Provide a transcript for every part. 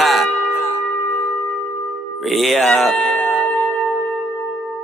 Ha.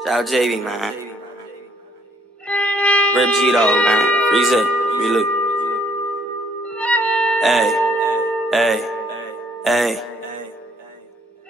Shout out JB, man. Rip G dog, man. Freeze it. Relook. Hey. Hey. Hey.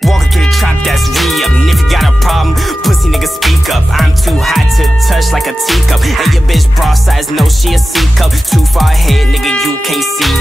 Walking through the trap, that's re-up. And if you got a problem, pussy nigga speak up. I'm too hot to touch like a teacup. And your bitch bra size, no, she a C cup. Too far ahead, nigga, you can't see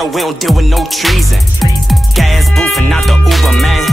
murder, we don't deal with no treason. Gas booth and not the Uber, man.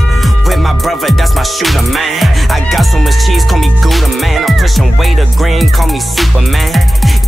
With my brother, that's my shooter, man. I got so much cheese, call me Gouda, man. I'm pushing way to green, call me Superman.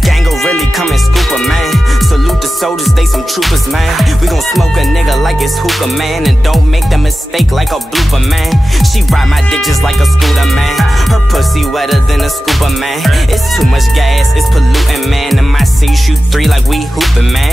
Gango really come and scoop a man. Salute the soldiers, they some troopers, man. We gon' smoke a nigga like it's hookah, man. And don't make the mistake like a blooper, man. She ride my dick just like a scooter, man. Her pussy wetter than a scooper, man. It's too much gas, it's polluting, man. And my C shoot three like we hooping, man.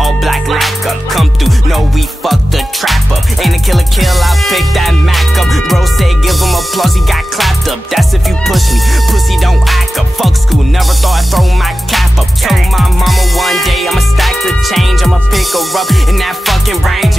All black up Come through, no, we fuck the trap up. Ain't a killer kill, I pick that Mac up. Bro said give him applause, he got clapped up. That's if you push me, pussy don't act up. Fuck school, never thought I'd throw my cap up. Told my mama one day I'ma stack the change, I'ma pick her up in that fucking range.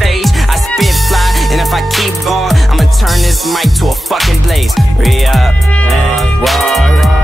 Stage. I spit fly, and if I keep going, I'ma turn this mic to a fucking blaze. Re up.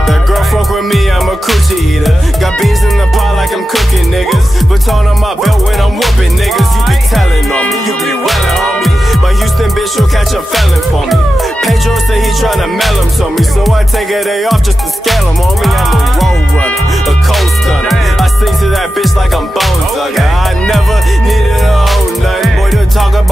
That girl fuck with me, I'm a coochie eater. Got beans in the pot like I'm cooking niggas. Baton on my belt when I'm whooping niggas. You be telling on me, you be welling on me. My Houston bitch will catch a felon for me. Pedro say he tryna mail him to me, so I take a day off just to scale him on me. I'm a road runner, a cold stunner. I sing to that bitch like I'm bone sucker. I never needed a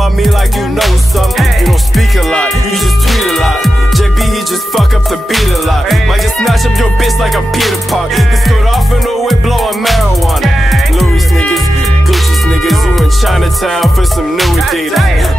about me like you know something. You don't speak a lot, you just tweet a lot. JB, he just fuck up the beat a lot. Might just snatch up your bitch like I'm Peter Park. This could off in the whip blowing marijuana. Louis niggas, Gucci's niggas, you in Chinatown for some new Adidas.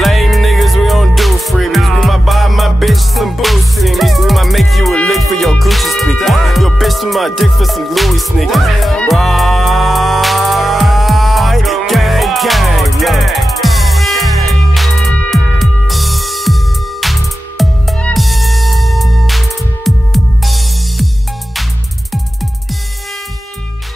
Lame niggas, we don't do freebies. We might buy my bitch some boozy We might make you a lick for your Gucci sneakers. Your bitch to my dick for some Louis sneakers. Right.